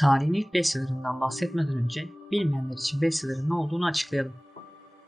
Tarihin ilk bestsellerından bahsetmeden önce bilmeyenler için bestsellerin ne olduğunu açıklayalım.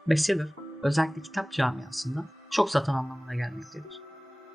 Bestseller, özellikle kitap camiasında çok satan anlamına gelmektedir.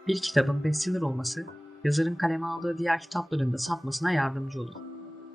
Bir kitabın bestseller olması, yazarın kaleme aldığı diğer kitapların da satmasına yardımcı olur.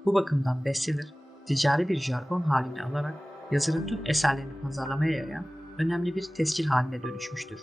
Bu bakımdan bestseller, ticari bir jargon haline alarak yazarın tüm eserlerini pazarlamaya yarayan önemli bir tescil haline dönüşmüştür.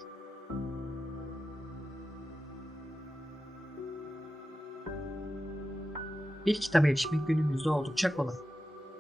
Bir kitaba erişmek günümüzde oldukça kolay.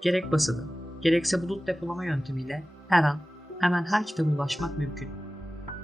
Gerek basılı, gerekse bulut depolama yöntemiyle her an, hemen her kitaba ulaşmak mümkün.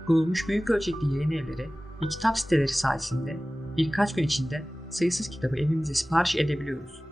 Kurulmuş büyük ölçekli yayın evleri ve kitap siteleri sayesinde birkaç gün içinde sayısız kitabı evimize sipariş edebiliyoruz.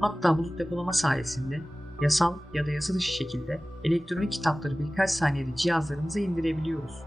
Hatta bulut depolama sayesinde yasal ya da yasa dışı şekilde elektronik kitapları birkaç saniyede cihazlarımıza indirebiliyoruz.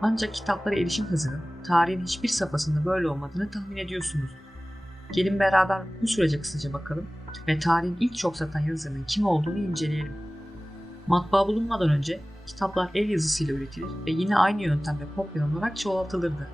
Ancak kitaplara erişim hızının tarihin hiçbir safhasında böyle olmadığını tahmin ediyorsunuz. Gelin beraber bu sürece kısaca bakalım ve tarihin ilk çok satan yazarının kim olduğunu inceleyelim. Matbaa bulunmadan önce kitaplar el yazısıyla üretilir ve yine aynı yöntemle kopyalanarak çoğaltılırdı.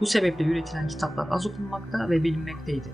Bu sebeple üretilen kitaplar az okunmakta ve bilinmekteydi.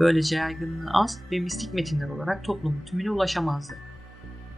Böylece yaygınlığı az ve mistik metinler olarak toplumun tümüne ulaşamazdı.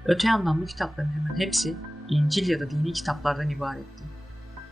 Öte yandan bu kitapların hemen hepsi İncil ya da dini kitaplardan ibaretti.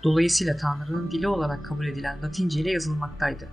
Dolayısıyla Tanrı'nın dili olarak kabul edilen Latince ile yazılmaktaydı.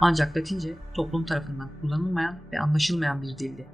Ancak Latince toplum tarafından kullanılmayan ve anlaşılmayan bir dildi.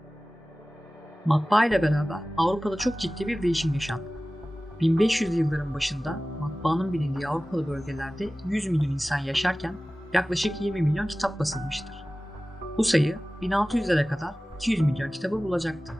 Matbaa ile beraber Avrupa'da çok ciddi bir değişim yaşandı. 1500'lü yılların başında matbaanın bilindiği Avrupalı bölgelerde 100 milyon insan yaşarken yaklaşık 20 milyon kitap basılmıştır. Bu sayı 1600'lere kadar 200 milyon kitabı bulacaktı.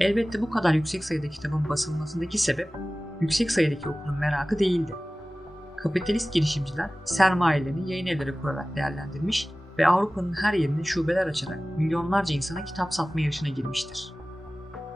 Elbette bu kadar yüksek sayıda kitabın basılmasındaki sebep yüksek sayıdaki okulun merakı değildi. Kapitalist girişimciler sermayelerini yayın evleri kurarak değerlendirmiş ve Avrupa'nın her yerine şubeler açarak milyonlarca insana kitap satma yarışına girmiştir.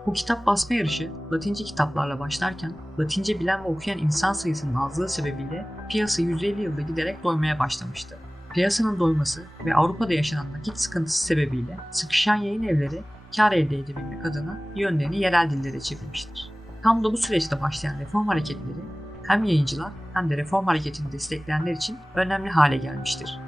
Bu kitap basma yarışı Latince kitaplarla başlarken Latince bilen ve okuyan insan sayısının azlığı sebebiyle piyasa 150 yılda giderek doymaya başlamıştı. Piyasanın doyması ve Avrupa'da yaşanan nakit sıkıntısı sebebiyle sıkışan yayın evleri kar elde edebilmek adına yönlerini yerel dillere çevirmiştir. Tam da bu süreçte başlayan reform hareketleri hem yayıncılar hem de reform hareketini destekleyenler için önemli hale gelmiştir.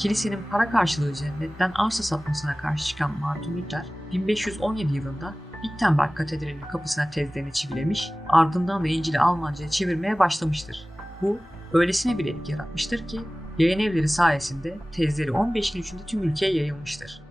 Kilisenin para karşılığı cennetten arsa satmasına karşı çıkan Martin Luther 1517 yılında Wittenberg Katedrali'nin kapısına tezlerini çivilemiş, ardından da İncil'i Almanca'ya çevirmeye başlamıştır. Bu öylesine bir etki yaratmıştır ki yayın evleri sayesinde tezleri 15 gün içinde tüm ülkeye yayılmıştır.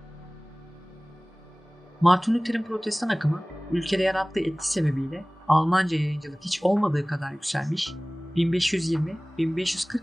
Martin Luther'in protestan akımı ülkede yarattığı etki sebebiyle Almanca yayıncılık hiç olmadığı kadar yükselmiş, 1520-1540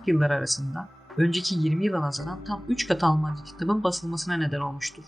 yıllar arasında önceki 20 yıla nazaran tam 3 kat Almanca kitabın basılmasına neden olmuştur.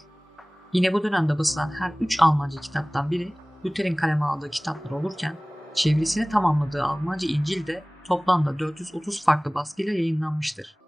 Yine bu dönemde basılan her 3 Almanca kitaptan biri Luther'in kaleme aldığı kitaplar olurken çevirisini tamamladığı Almanca İncil de toplamda 430 farklı baskıyla yayınlanmıştır.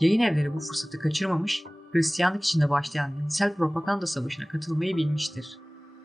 Yayın evleri bu fırsatı kaçırmamış, Hristiyanlık içinde başlayan dinsel propaganda savaşına katılmayı bilmiştir.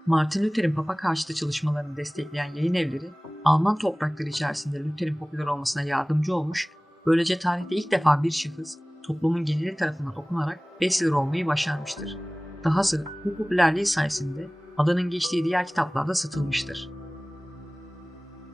Martin Luther'in Papa karşıtı çalışmalarını destekleyen yayın evleri, Alman toprakları içerisinde Luther'in popüler olmasına yardımcı olmuş, böylece tarihte ilk defa bir şahıs toplumun geneli tarafından okunarak bestseller olmayı başarmıştır. Dahası bu popülerliği sayesinde adının geçtiği diğer kitaplar da satılmıştır.